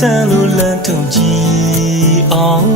ဆန်းလိုလန်းထုံကြည့်အောင်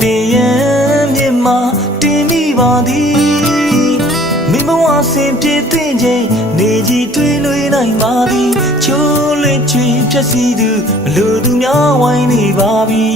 တင်ရန်မြမတင်မိပါသည်မိဘဝဆင်ပြေသွင်းခြင်းနေကြည်တွေးလွေနိုင်ပါသည်ချိုးလက်ချွေဖြက်စီသူမလိုသူများဝိုင်းနေပါပြီ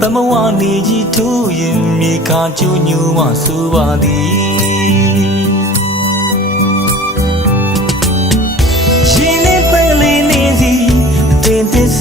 သမဝနေကြည်ထိုးရင်မြေခါချိုးညိုမှဆိုပါသည်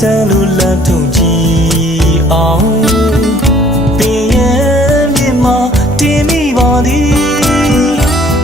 ဆန်လို့လမ်းထုံကြည့်အောင်ပင်ရန်မြေမှာတင်မိပါသည်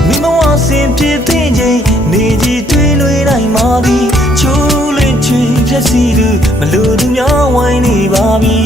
မိမဝဆင်ပြေးသိမ့်ချိန်နေကြီးတွေးလွေနိုင်ပါသည်ချိုးလင်းချွေဖြက်စီသူမလို့သူများဝိုင်းနေပါပြီ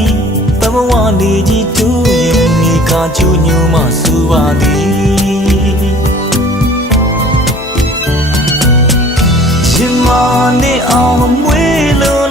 တမဝနေကြီးတို့ရင်မြေခါကျူးညူမှဆိုပါသည်ရှင်မနဲ့အောင်မွေးလို့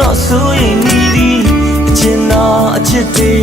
တော့ဆိုရင်မိသည်အချင်သာအချစ်တွေ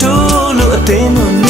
တို့လို့အတင်းတို့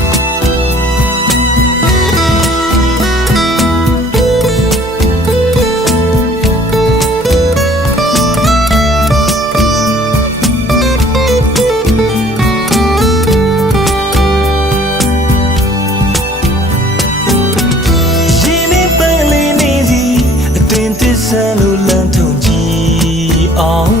အတင်းတစ္ဆန်လို့လမ်းထုံကြည့်အောင်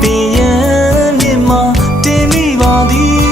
ပင်ရန်မြင်မှာတင်မိပါသည်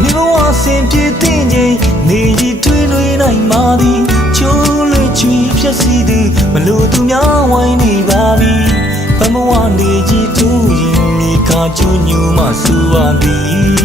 မိဘဝဆင်ပြေးတင်ချိန်နေကြီးထွေးလွေနိုင်ပါသည်ချိုးလွေချွေဖြက်စီသည်မလို့သူများဝိုင်းနေပါပြီဘမဝနေကြီးသူရင်မြေခါချူညူမှစူပါသည်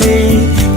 တေ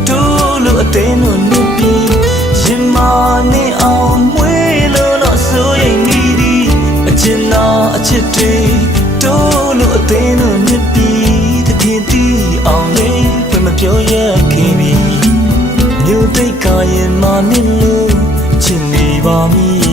တို့လိုအတင်းတို့နစ်ပြီးရင်မနေအောင်မွေးလို့တော့စိုးရိမ်မိသည်အချင်တော်အချစ်တွေတို့လိုအတင်းတို့နစ်ပြီးတထင်တီးအောင်လေးဘယ်မပြောရခင်ပြီမြို့သိက္ခာရင်မနစ်လို့ချင်နေပါမည်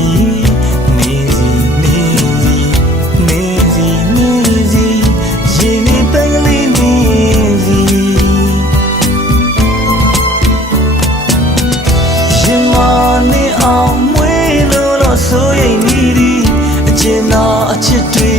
ချစ်တွေ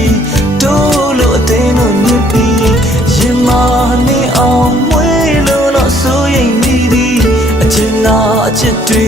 တို့လို့အသေးတို့ညစ်ပြီးရင်မနေအောင်မွေးလို့တော့စိုးရိမ်နေသည်အချင်းသာအချစ်တွေ